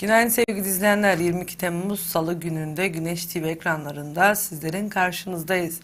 Günaydın sevgili izleyenler. 22 Temmuz Salı gününde Güneş TV ekranlarında sizlerin karşınızdayız.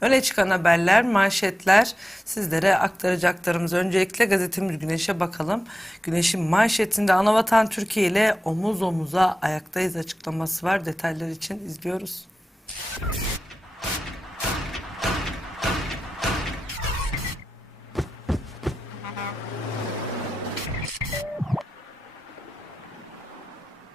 Öne çıkan haberler, manşetler sizlere aktaracaklarımız. Öncelikle gazetemiz Güneş'e bakalım. Güneş'in manşetinde Anavatan Türkiye ile omuz omuza ayaktayız açıklaması var. Detaylar için izliyoruz.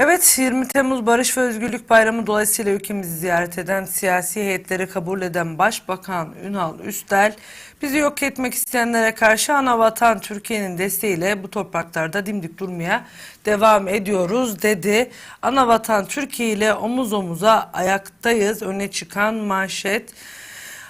Evet 20 Temmuz Barış ve Özgürlük Bayramı dolayısıyla ülkemizi ziyaret eden siyasi heyetleri kabul eden Başbakan Ünal Üstel bizi yok etmek isteyenlere karşı ana vatan Türkiye'nin desteğiyle bu topraklarda dimdik durmaya devam ediyoruz dedi. Ana vatan Türkiye ile omuz omuza ayaktayız öne çıkan manşet.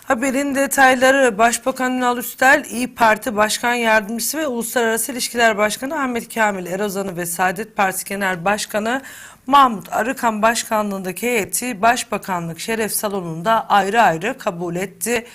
Haberin detayları Başbakan Ünal Üstel, İyi Parti Başkan Yardımcısı ve Uluslararası İlişkiler Başkanı Ahmet Kamil Erozan'ı ve Saadet Partisi Genel Başkanı Mahmut Arıkan Başkanlığındaki heyeti Başbakanlık Şeref Salonu'nda ayrı ayrı kabul etti.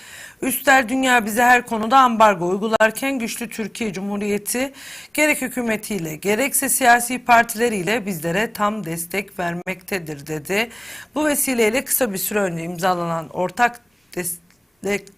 Üstel dünya bize her konuda ambargo uygularken güçlü Türkiye Cumhuriyeti gerek hükümetiyle gerekse siyasi partileriyle bizlere tam destek vermektedir dedi. Bu vesileyle kısa bir süre önce imzalanan ortak destek dek-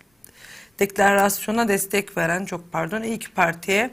deklarasyona destek veren çok pardon iyi ki partiye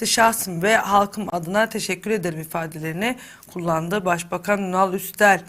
de şahsım ve halkım adına teşekkür ederim ifadelerini kullandı Başbakan Ünal Üstel.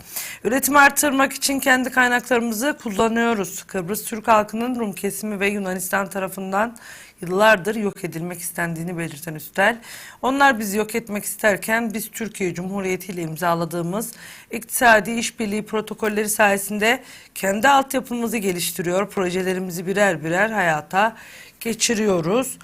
Üretimi artırmak için kendi kaynaklarımızı kullanıyoruz. Kıbrıs Türk halkının Rum kesimi ve Yunanistan tarafından yıllardır yok edilmek istendiğini belirten Üstel, onlar bizi yok etmek isterken biz Türkiye Cumhuriyeti ile imzaladığımız iktisadi işbirliği protokolleri sayesinde kendi altyapımızı geliştiriyor, projelerimizi birer birer hayata geçiriyoruz.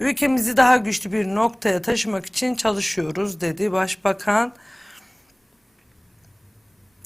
Ülkemizi daha güçlü bir noktaya taşımak için çalışıyoruz dedi Başbakan.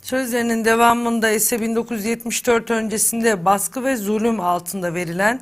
Sözlerinin devamında ise 1974 öncesinde baskı ve zulüm altında verilen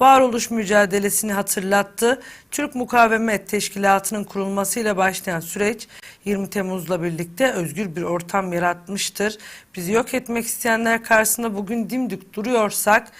varoluş mücadelesini hatırlattı. Türk Mukavemet Teşkilatı'nın kurulmasıyla başlayan süreç 20 Temmuz'la birlikte özgür bir ortam yaratmıştır. Bizi yok etmek isteyenler karşısında bugün dimdik duruyorsak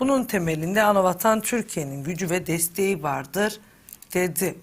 bunun temelinde anavatan Türkiye'nin gücü ve desteği vardır dedi.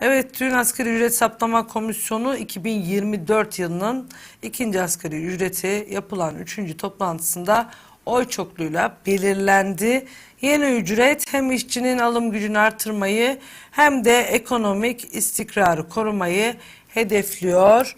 Evet, dün Asgari Ücret Saptama Komisyonu 2024 yılının ikinci asgari ücreti yapılan üçüncü toplantısında oy çokluğuyla belirlendi. Yeni ücret hem işçinin alım gücünü artırmayı hem de ekonomik istikrarı korumayı hedefliyor.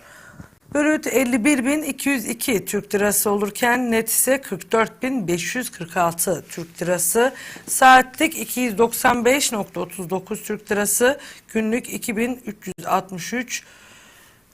Brüt 51.202 Türk Lirası olurken net ise 44.546 Türk Lirası. Saatlik 295.39 Türk Lirası. Günlük 2363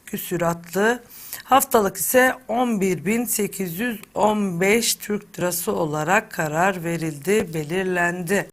küsüratlı. Haftalık ise 11.815 Türk Lirası olarak karar verildi, belirlendi.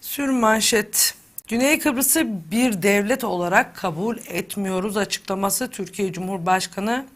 Sürmanşet. Güney Kıbrıs'ı bir devlet olarak kabul etmiyoruz açıklaması Türkiye Cumhurbaşkanı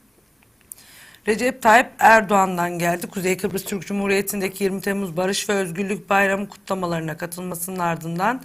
Recep Tayyip Erdoğan'dan geldi. Kuzey Kıbrıs Türk Cumhuriyeti'ndeki 20 Temmuz Barış ve Özgürlük Bayramı kutlamalarına katılmasının ardından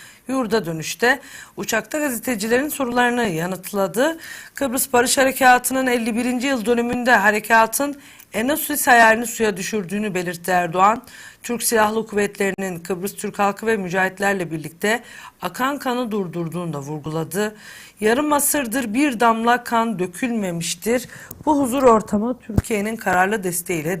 yurda dönüşte uçakta gazetecilerin sorularını yanıtladı. Kıbrıs Barış Harekatı'nın 51. yıl dönümünde harekatın Enosis hayalini suya düşürdüğünü belirtti Erdoğan. Türk Silahlı Kuvvetleri'nin Kıbrıs Türk halkı ve mücahitlerle birlikte akan kanı durdurduğunu da vurguladı. Yarım asırdır bir damla kan dökülmemiştir. Bu huzur ortamı Türkiye'nin kararlı desteğiyle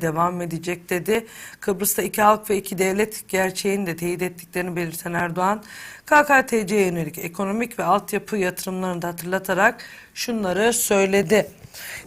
devam edecek dedi. Kıbrıs'ta iki halk ve iki devlet gerçeğini de teyit ettiklerini belirten Erdoğan, KKTC'ye yönelik ekonomik ve altyapı yatırımlarını da hatırlatarak şunları söyledi.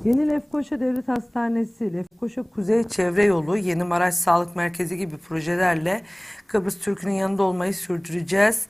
Yeni Lefkoşa Devlet Hastanesi, Lefkoşa Kuzey Çevre Yolu, Yeni Maraş Sağlık Merkezi gibi projelerle Kıbrıs Türk'ünün yanında olmayı sürdüreceğiz.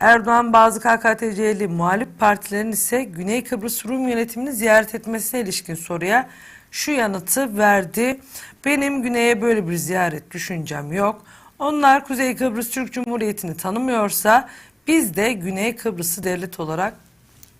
Erdoğan bazı KKTC'li muhalif partilerin ise Güney Kıbrıs Rum yönetimini ziyaret etmesine ilişkin soruya şu yanıtı verdi. Benim güneye böyle bir ziyaret düşüncem yok. Onlar Kuzey Kıbrıs Türk Cumhuriyeti'ni tanımıyorsa biz de Güney Kıbrıs'ı devlet olarak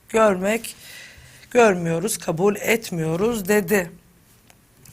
görmek görmüyoruz, kabul etmiyoruz dedi.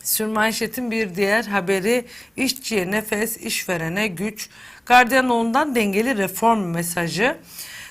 Sürmanşetin bir diğer haberi işçiye nefes, işverene güç. Gardiyanoğlu'ndan dengeli reform mesajı.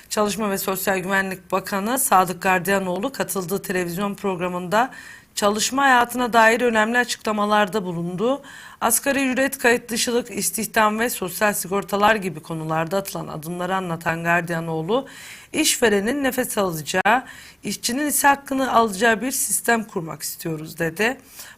Çalışma ve Sosyal Güvenlik Bakanı Sadık Gardiyanoğlu katıldığı televizyon programında çalışma hayatına dair önemli açıklamalarda bulundu. Asgari ücret, kayıt dışılık, istihdam ve sosyal sigortalar gibi konularda atılan adımları anlatan Gardiyanoğlu, işverenin nefes alacağı, işçinin ise hakkını alacağı bir sistem kurmak istiyoruz dedi.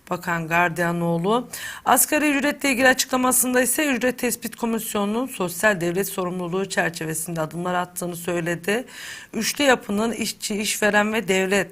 Bakan Gardiyanoğlu, asgari ücretle ilgili açıklamasında ise ücret tespit komisyonunun sosyal devlet sorumluluğu çerçevesinde adımlar attığını söyledi. Üçlü yapının işçi, işveren ve devlet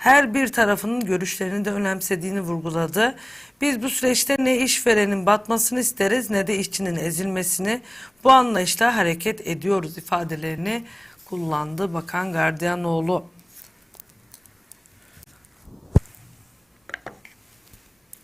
her bir tarafının görüşlerini de önemsediğini vurguladı. Biz bu süreçte ne işverenin batmasını isteriz ne de işçinin ezilmesini bu anlayışla hareket ediyoruz ifadelerini kullandı Bakan Gardiyanoğlu.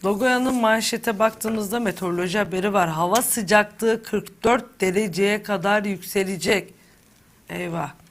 Logoyanın manşete baktığımızda meteoroloji haberi var. Hava sıcaklığı 44 dereceye kadar yükselecek. Eyvah.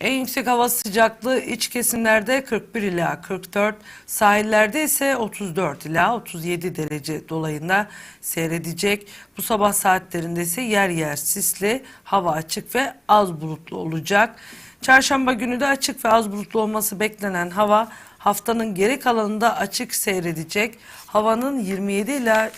En yüksek hava sıcaklığı iç kesimlerde 41 ila 44, sahillerde ise 34 ila 37 derece dolayında seyredecek. Bu sabah saatlerinde ise yer yer sisli, hava açık ve az bulutlu olacak. Çarşamba günü de açık ve az bulutlu olması beklenen hava haftanın geri kalanında açık seyredecek. Havanın 27 ila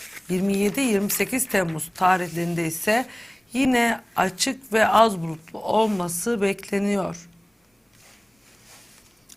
27-28 Temmuz tarihlerinde ise yine açık ve az bulutlu olması bekleniyor.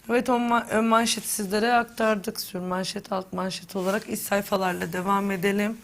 Evet ön ma- ön manşeti sizlere aktardık. Sür manşet alt manşet olarak iç sayfalarla devam edelim.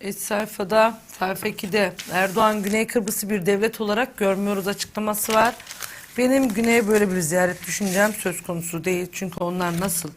İç sayfada sayfa 2'de Erdoğan Güney Kıbrıs'ı bir devlet olarak görmüyoruz açıklaması var. Benim Güney'e böyle bir ziyaret düşüncem söz konusu değil. Çünkü onlar nasıl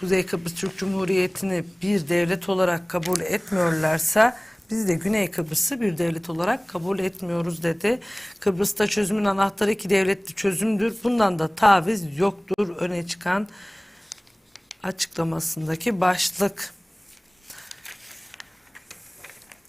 Kuzey Kıbrıs Türk Cumhuriyeti'ni bir devlet olarak kabul etmiyorlarsa biz de Güney Kıbrıs'ı bir devlet olarak kabul etmiyoruz dedi. Kıbrıs'ta çözümün anahtarı iki devletli çözümdür. Bundan da taviz yoktur öne çıkan açıklamasındaki başlık.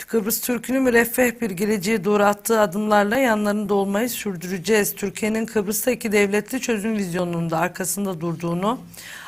Kıbrıs Türk'ünü müreffeh bir geleceğe doğru attığı adımlarla yanlarında olmayı sürdüreceğiz. Türkiye'nin Kıbrıs'ta iki devletli çözüm vizyonunun da arkasında durduğunu,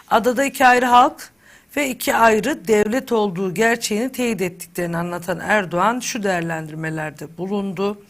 adada iki ayrı halk ve iki ayrı devlet olduğu gerçeğini teyit ettiklerini anlatan Erdoğan şu değerlendirmelerde bulundu.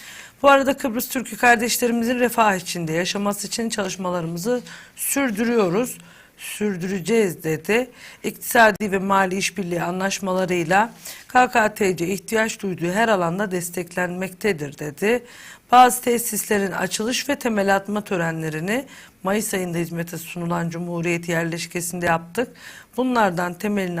Bu arada Kıbrıs Türk'ü kardeşlerimizin refah içinde yaşaması için çalışmalarımızı sürdürüyoruz sürdüreceğiz dedi. İktisadi ve mali işbirliği anlaşmalarıyla KKTC ihtiyaç duyduğu her alanda desteklenmektedir dedi. Bazı tesislerin açılış ve temel atma törenlerini Mayıs ayında hizmete sunulan Cumhuriyet yerleşkesinde yaptık. Bunlardan temelini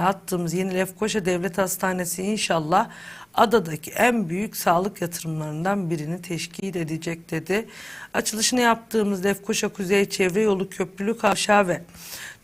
attığımız Yeni Lefkoşa Devlet Hastanesi inşallah adadaki en büyük sağlık yatırımlarından birini teşkil edecek dedi. Açılışını yaptığımız Lefkoşa Kuzey Çevre Yolu Köprülü Kavşağı ve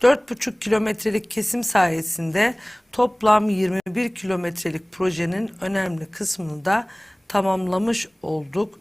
4,5 kilometrelik kesim sayesinde toplam 21 kilometrelik projenin önemli kısmını da tamamlamış olduk.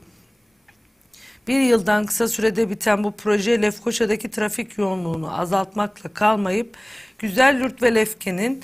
Bir yıldan kısa sürede biten bu proje Lefkoşa'daki trafik yoğunluğunu azaltmakla kalmayıp Güzelyurt ve Lefke'nin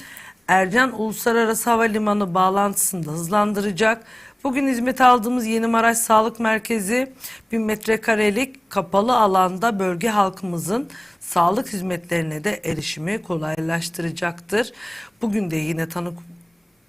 Ercan Uluslararası Havalimanı bağlantısını da hızlandıracak. Bugün hizmet aldığımız Yeni Maraş Sağlık Merkezi 1000 metrekarelik kapalı alanda bölge halkımızın sağlık hizmetlerine de erişimi kolaylaştıracaktır. Bugün de yine tanık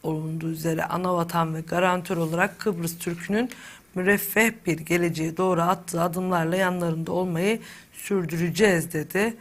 olunduğu üzere anavatan ve garantör olarak Kıbrıs Türk'ünün müreffeh bir geleceğe doğru attığı adımlarla yanlarında olmayı sürdüreceğiz dedi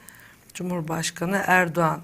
Cumhurbaşkanı Erdoğan.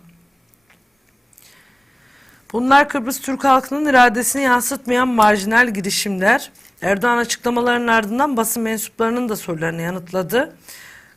Bunlar Kıbrıs Türk halkının iradesini yansıtmayan marjinal girişimler. Erdoğan açıklamalarının ardından basın mensuplarının da sorularını yanıtladı.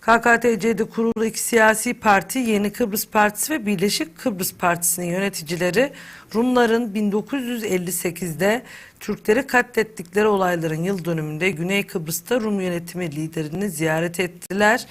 KKTC'de kurulu iki siyasi parti Yeni Kıbrıs Partisi ve Birleşik Kıbrıs Partisi'nin yöneticileri Rumların 1958'de Türkleri katlettikleri olayların yıl dönümünde Güney Kıbrıs'ta Rum yönetimi liderini ziyaret ettiler.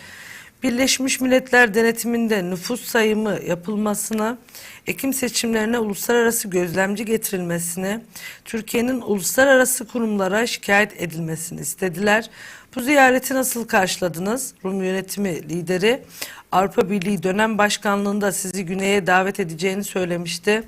Birleşmiş Milletler denetiminde nüfus sayımı yapılmasını, Ekim seçimlerine uluslararası gözlemci getirilmesini, Türkiye'nin uluslararası kurumlara şikayet edilmesini istediler. Bu ziyareti nasıl karşıladınız? Rum yönetimi lideri Avrupa Birliği dönem başkanlığında sizi güneye davet edeceğini söylemişti.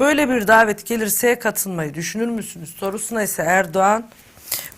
Böyle bir davet gelirse katılmayı düşünür müsünüz? Sorusuna ise Erdoğan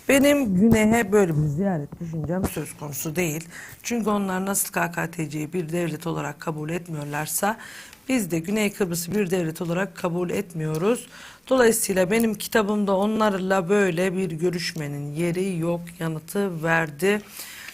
Benim Güney'e böyle bir ziyaret düşüncem söz konusu değil. Çünkü onlar nasıl KKTC'yi bir devlet olarak kabul etmiyorlarsa biz de Güney Kıbrıs'ı bir devlet olarak kabul etmiyoruz. Dolayısıyla benim kitabımda onlarla böyle bir görüşmenin yeri yok yanıtı verdi.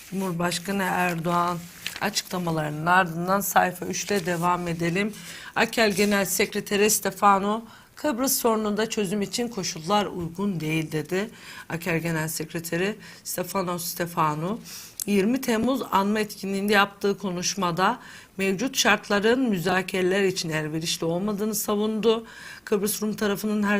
Cumhurbaşkanı Erdoğan açıklamalarının ardından sayfa 3'te devam edelim. Akel Genel Sekreteri Stefano Kıbrıs sorununda çözüm için koşullar uygun değil dedi. Aker Genel Sekreteri Stefano Stefano 20 Temmuz anma etkinliğinde yaptığı konuşmada mevcut şartların müzakereler için elverişli olmadığını savundu. Kıbrıs Rum tarafının her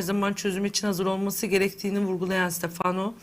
zaman çözüm için hazır olması gerektiğini vurgulayan Stefano,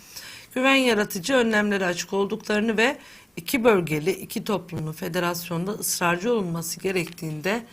güven yaratıcı önlemlere açık olduklarını ve iki bölgeli iki toplumlu federasyonda ısrarcı olunması gerektiğinde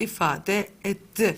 ifade etti.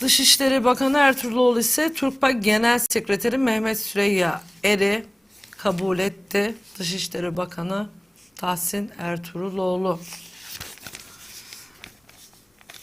Dışişleri Bakanı Ertuğruloğlu ise Türkpak Genel Sekreteri Mehmet Süreyya Er'i kabul etti. Dışişleri Bakanı Tahsin Ertuğruloğlu.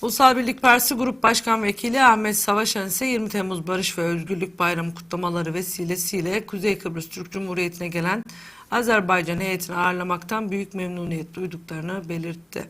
Ulusal Birlik Partisi Grup Başkan Vekili Ahmet Savaşan ise 20 Temmuz Barış ve Özgürlük Bayramı kutlamaları vesilesiyle Kuzey Kıbrıs Türk Cumhuriyeti'ne gelen Azerbaycan heyetini ağırlamaktan büyük memnuniyet duyduklarını belirtti.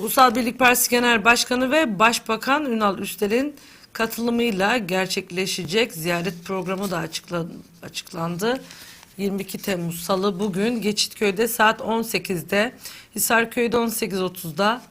Ulusal Birlik Partisi Genel Başkanı ve Başbakan Ünal Üstel'in katılımıyla gerçekleşecek ziyaret programı da açıkla- açıklandı. 22 Temmuz Salı bugün Geçitköy'de saat 18'de, Hisarköy'de 18.30'da,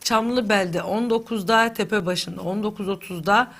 Çamlıbel'de 19'da, Tepebaşı'nda 19.30'da,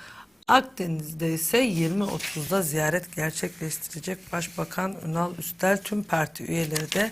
Akdeniz'de ise 20.30'da ziyaret gerçekleştirecek Başbakan Ünal Üstel tüm parti üyeleri de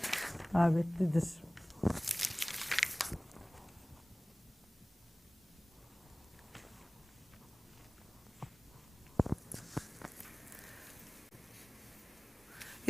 davetlidir.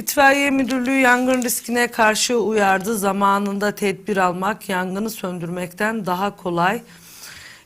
İtfaiye Müdürlüğü yangın riskine karşı uyardı. Zamanında tedbir almak yangını söndürmekten daha kolay.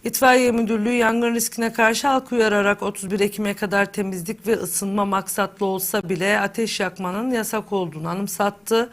İtfaiye Müdürlüğü yangın riskine karşı halk uyararak 31 Ekim'e kadar temizlik ve ısınma maksatlı olsa bile ateş yakmanın yasak olduğunu anımsattı.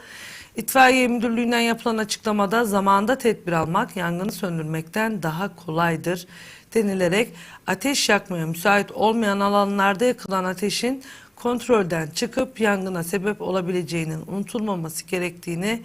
İtfaiye Müdürlüğü'nden yapılan açıklamada zamanda tedbir almak yangını söndürmekten daha kolaydır denilerek ateş yakmaya müsait olmayan alanlarda yakılan ateşin kontrolden çıkıp yangına sebep olabileceğinin unutulmaması gerektiğini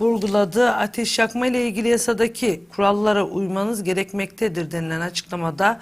vurguladı. Ateş yakma ile ilgili yasadaki kurallara uymanız gerekmektedir denilen açıklamada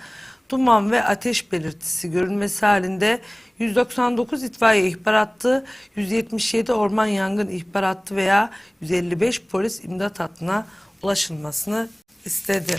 duman ve ateş belirtisi görülmesi halinde 199 itfaiye ihbar hattı, 177 orman yangın ihbar hattı veya 155 polis imdat hattına ulaşılmasını istedi.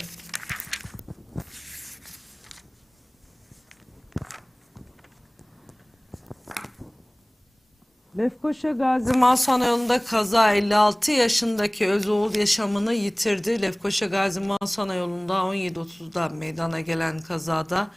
Lefkoşa Gazi Malsana yolunda kaza 56 yaşındaki Özoğul yaşamını yitirdi. Lefkoşa Gazi Malsana yolunda 17.30'da meydana gelen kazada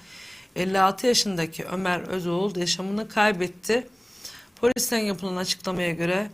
56 yaşındaki Ömer Özoğul yaşamını kaybetti. Polisten yapılan açıklamaya göre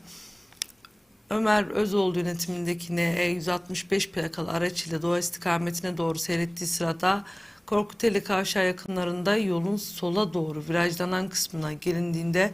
Ömer Özoğlu yönetimindeki NE 165 plakalı araç ile Doğu istikametine doğru seyrettiği sırada Korkuteli Kavşağı yakınlarında yolun sola doğru virajlanan kısmına gelindiğinde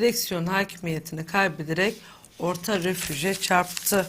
direksiyon hakimiyetini kaybederek orta refüje çarptı.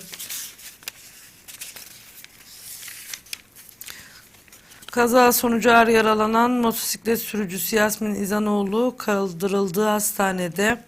Kaza sonucu ağır yaralanan motosiklet sürücüsü Yasmin İzanoğlu kaldırıldığı hastanede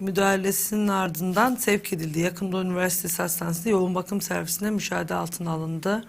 müdahalesinin ardından sevk edildi. Yakında Üniversitesi Hastanesi'nde yoğun bakım servisinde müşahede altına alındı.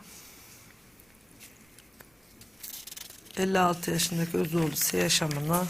56 yaşındaki Özoğlu ise yaşamını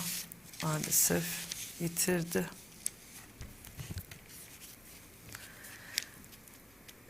maalesef yitirdi.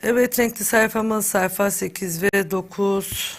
Evet renkli sayfamız sayfa 8 ve 9.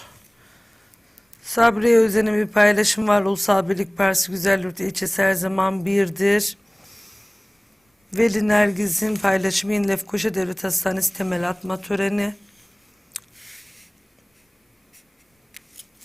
Sabriye Özen'in bir paylaşım var. Ulusal Birlik Partisi Güzelyurt ilçesi her zaman birdir. Veli Nergiz'in paylaşımı yine Lefkoşa Devlet Hastanesi temel atma töreni.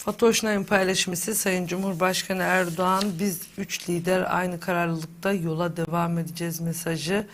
Fatoş Naim paylaşımı ise Sayın Cumhurbaşkanı Erdoğan biz üç lider aynı kararlılıkta yola devam edeceğiz mesajı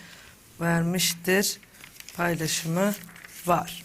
vermiştir. Paylaşımı var.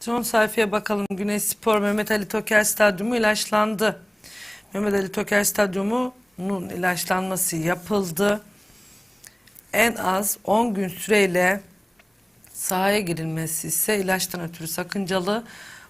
Son sayfaya bakalım. Güney Spor Mehmet Ali Toker Stadyumu ilaçlandı. Mehmet Ali Toker Stadyumu'nun ilaçlanması yapıldı. En az 10 gün süreyle sahaya girilmesi ise ilaçtan ötürü sakıncalı.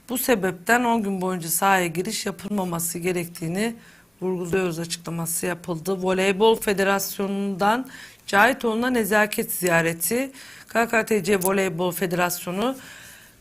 Bu sebepten 10 gün boyunca sahaya giriş yapılmaması gerektiğini vurguluyoruz açıklaması yapıldı. Voleybol Federasyonu'ndan Cahitoğlu'na nezaket ziyareti KKTC Voleybol Federasyonu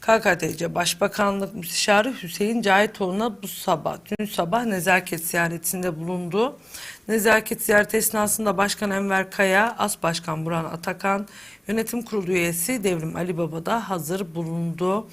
KKTC Başbakanlık Müsteşarı Hüseyin Cahitoğlu'na bu sabah, dün sabah nezaket ziyaretinde bulundu. Nezaket ziyareti esnasında Başkan Enver Kaya, As Başkan Burhan Atakan, Yönetim Kurulu üyesi Devrim Ali Baba da hazır bulundu.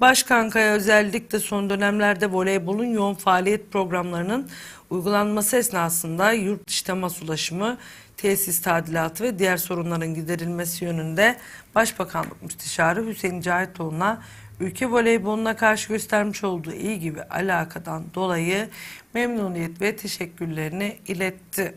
Başkan Kaya özellikle son dönemlerde voleybolun yoğun faaliyet programlarının uygulanması esnasında yurt dışı temas ulaşımı, tesis tadilatı ve diğer sorunların giderilmesi yönünde Başbakanlık Müsteşarı Hüseyin Cahitoğlu'na ülke voleyboluna karşı göstermiş olduğu ilgi ve alakadan dolayı memnuniyet ve teşekkürlerini iletti.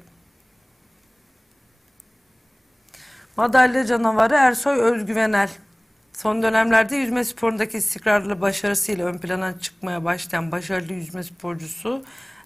Madalya canavarı Ersoy Özgüvenel. Son dönemlerde yüzme sporundaki istikrarlı başarısıyla ön plana çıkmaya başlayan başarılı yüzme sporcusu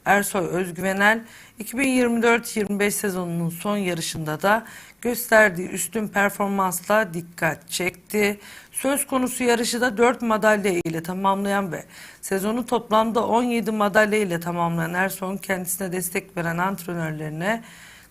Ersoy Özgüvenel 2024-25 sezonunun son yarışında da gösterdiği üstün performansla dikkat çekti. Söz konusu yarışı da 4 madalya ile tamamlayan ve sezonu toplamda 17 madalya ile tamamlayan Ersoy'un kendisine destek veren antrenörlerine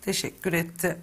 teşekkür etti.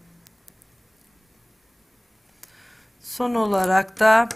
Son olarak da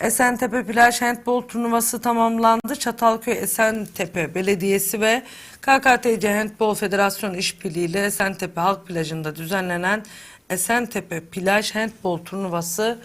Esentepe Plaj Handbol Turnuvası tamamlandı. Çatalköy Esentepe Belediyesi ve KKTC Handbol Federasyonu işbirliğiyle Esentepe Halk Plajı'nda düzenlenen Esentepe Plaj Handbol Turnuvası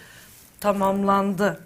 tamamlandı.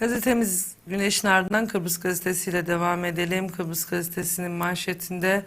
Gazetemiz Güneşin ardından Kıbrıs Gazetesi ile devam edelim. Kıbrıs Gazetesi'nin manşetinde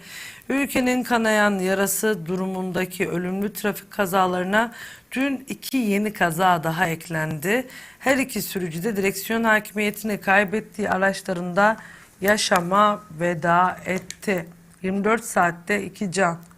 ülkenin kanayan yarası durumundaki ölümlü trafik kazalarına dün iki yeni kaza daha eklendi. Her iki sürücü de direksiyon hakimiyetini kaybettiği araçlarında yaşama veda etti. 24 saatte iki can.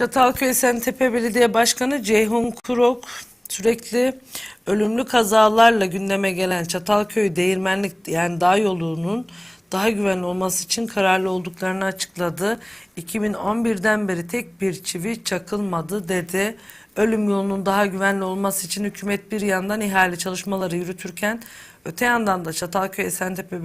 Çatalköy Esentepe Belediye Başkanı Ceyhun Kurok sürekli ölümlü kazalarla gündeme gelen Çatalköy Değirmenlik yani dağ yolunun daha güvenli olması için kararlı olduklarını açıkladı. 2011'den beri tek bir çivi çakılmadı dedi. Ölüm yolunun daha güvenli olması için hükümet bir yandan ihale çalışmaları yürütürken öte yandan da Çatalköy Esentepe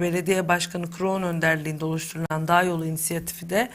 Belediye Başkanı Kroğun önderliğinde oluşturulan dağ yolu inisiyatifi de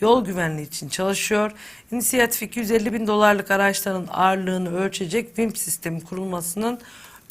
yol güvenliği için çalışıyor. İnisiyatif 250 bin dolarlık araçların ağırlığını ölçecek VIM sistemi kurulmasının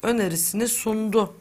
önerisini sundu.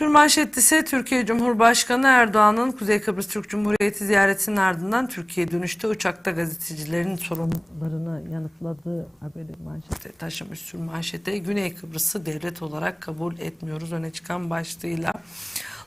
Sürmanşette ise Türkiye Cumhurbaşkanı Erdoğan'ın Kuzey Kıbrıs Türk Cumhuriyeti ziyaretinin ardından Türkiye dönüşte uçakta gazetecilerin sorunlarını yanıtladığı haberi manşete taşımış sürmanşete Güney Kıbrıs'ı devlet olarak kabul etmiyoruz öne çıkan başlığıyla.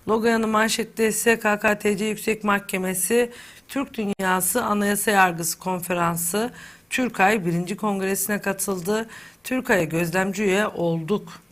Logoyan'ın manşette ise KKTC Yüksek Mahkemesi Türk Dünyası Anayasa Yargısı Konferansı Türkay 1. Kongresi'ne katıldı. Türkay'a gözlemci üye olduk.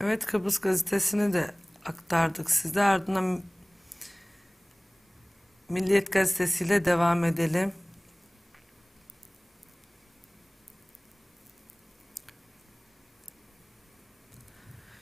Evet Kıbrıs gazetesini de aktardık size. Ardından Milliyet gazetesiyle devam edelim.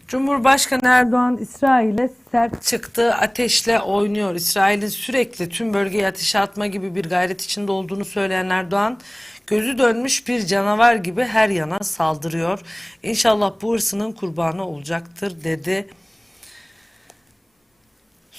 Cumhurbaşkanı Erdoğan İsrail'e sert çıktı, ateşle oynuyor. İsrail'in sürekli tüm bölgeye ateşe atma gibi bir gayret içinde olduğunu söyleyen Erdoğan, gözü dönmüş bir canavar gibi her yana saldırıyor. İnşallah bu hırsının kurbanı olacaktır dedi.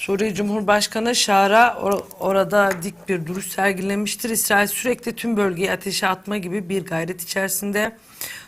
Suriye Cumhurbaşkanı Şara or- orada dik bir duruş sergilemiştir. İsrail sürekli tüm bölgeyi ateşe atma gibi bir gayret içerisinde.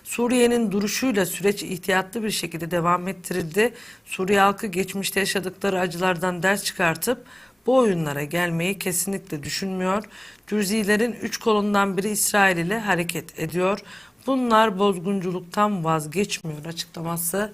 Suriye'nin duruşuyla süreç ihtiyatlı bir şekilde devam ettirildi. Suriye halkı geçmişte yaşadıkları acılardan ders çıkartıp bu oyunlara gelmeyi kesinlikle düşünmüyor. Cüzilerin üç kolundan biri İsrail ile hareket ediyor. Bunlar bozgunculuktan vazgeçmiyor açıklaması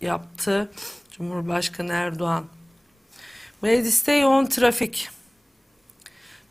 yaptı Cumhurbaşkanı Erdoğan. Mecliste yoğun trafik.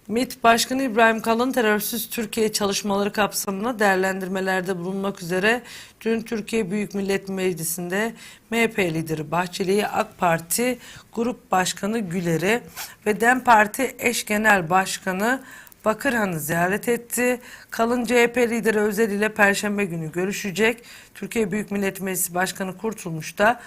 MİT Başkanı İbrahim Kalın terörsüz Türkiye çalışmaları kapsamında değerlendirmelerde bulunmak üzere dün Türkiye Büyük Millet Meclisi'nde MHP lideri Bahçeli'yi AK Parti Grup Başkanı Güler'i ve DEM Parti Eş Genel Başkanı Bakırhan'ı ziyaret etti. Kalın CHP lideri Özel ile Perşembe günü görüşecek. Türkiye Büyük Millet Meclisi Başkanı Kurtulmuş da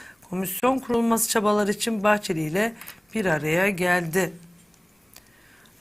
komisyon kurulması çabaları için Bahçeli ile bir araya geldi.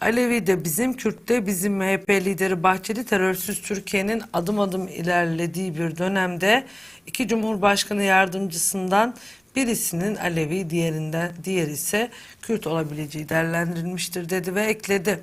Alevi de bizim, Kürt de bizim MHP lideri Bahçeli terörsüz Türkiye'nin adım adım ilerlediği bir dönemde iki Cumhurbaşkanı yardımcısından birisinin Alevi diğerinden diğeri ise Kürt olabileceği değerlendirilmiştir dedi ve ekledi.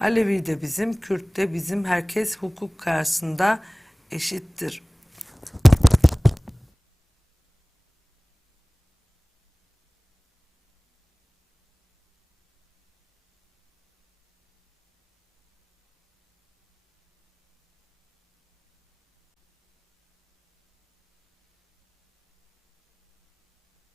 Alevi de bizim, Kürt de bizim herkes hukuk karşısında eşittir.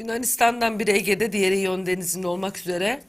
Yunanistan'dan biri Ege'de, diğeri İyon Denizi'nde olmak üzere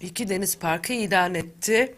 iki deniz parkı ilan etti.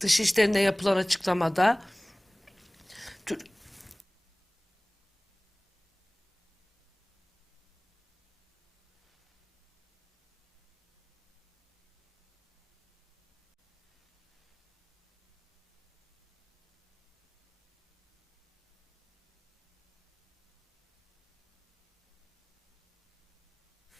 Dışişlerinde yapılan açıklamada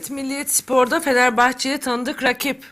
Evet Milliyet Spor'da Fenerbahçe'ye tanıdık rakip.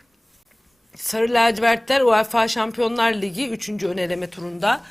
Sarı lacivertler UEFA Şampiyonlar Ligi 3. ön eleme turunda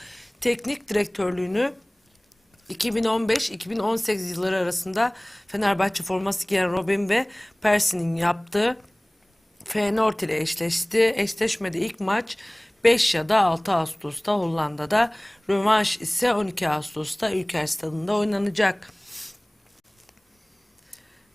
teknik direktörlüğünü 2015-2018 yılları arasında Fenerbahçe forması giyen Robin ve Persie'nin yaptığı Feyenoord ile eşleşti. Eşleşmede ilk maç 5 ya da 6 Ağustos'ta Hollanda'da, rövanş ise 12 Ağustos'ta Ülker Stadı'nda oynanacak.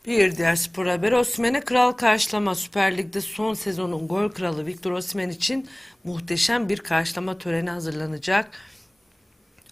Bir diğer spor haberi Osimhen'e kral karşılama Süper Lig'de son sezonun gol kralı Victor Osimhen için muhteşem bir karşılama töreni hazırlanacak.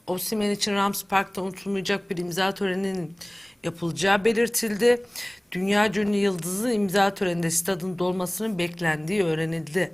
Osimhen için Rams Park'ta unutulmayacak bir imza töreninin yapılacağı belirtildi. Dünya ünlü yıldızın imza töreninde stadın dolmasının beklendiği öğrenildi.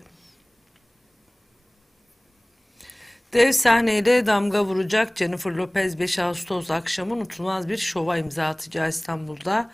Dev sahneyle damga vuracak Jennifer Lopez 5 Ağustos akşamı unutulmaz bir şova imza atacağı İstanbul'da.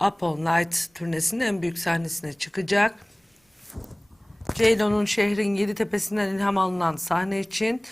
Up All Night turnesinin en büyük sahnesine çıkacak. Ceylan'ın şehrin yedi tepesinden ilham alınan sahne için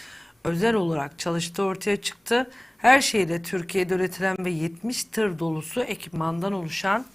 özel olarak çalıştığı ortaya çıktı. Her şeyde Türkiye'de üretilen ve 70 tır dolusu ekipmandan oluşan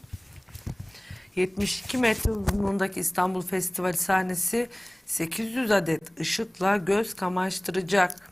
72 metre uzunluğundaki İstanbul Festivali sahnesi 800 adet ışıkla göz kamaştıracak.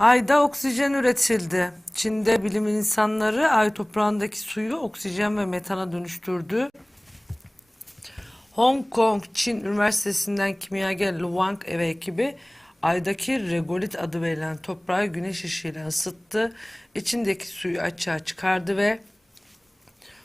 Ayda oksijen üretildi. Çin'de bilim insanları ay toprağındaki suyu oksijen ve metana dönüştürdü. Hong Kong Çin Üniversitesi'nden kimyager Lu Wang ve ekibi aydaki regolit adı verilen toprağı güneş ışığıyla ısıttı. İçindeki suyu açığa çıkardı ve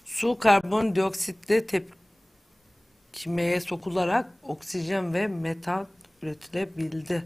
su karbondioksitle tepkimeye sokularak oksijen ve metan üretilebildi.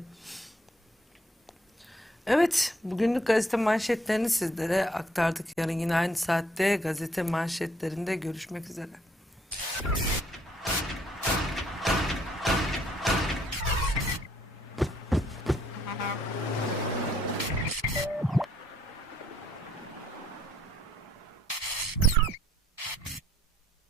Evet, bugünlük gazete manşetlerini sizlere aktardık. Yarın yine aynı saatte gazete manşetlerinde görüşmek üzere.